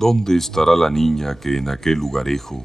¿Dónde estará la niña que en aquel lugarejo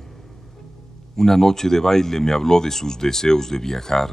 una noche de baile me habló de sus deseos de viajar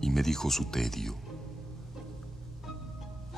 y me dijo su tedio?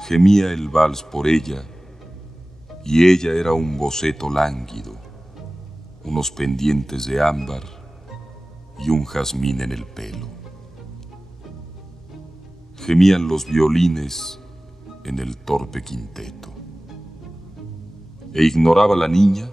Gemía el vals por ella y ella era un boceto lánguido, unos pendientes de ámbar y un jazmín en el pelo. Gemían los violines en el torpe quinteto. E ignoraba la niña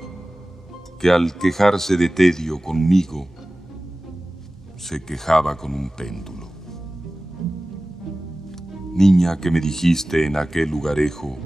que al quejarse de tedio conmigo, se quejaba con un péndulo. Niña que me dijiste en aquel lugarejo,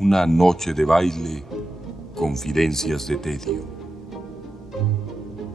una noche de baile, confidencias de tedio.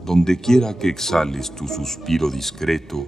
Donde quiera que exhales tu suspiro discreto,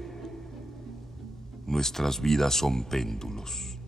nuestras vidas son péndulos.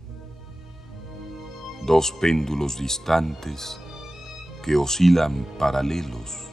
Dos péndulos distantes que oscilan paralelos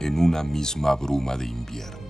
en una misma bruma de invierno.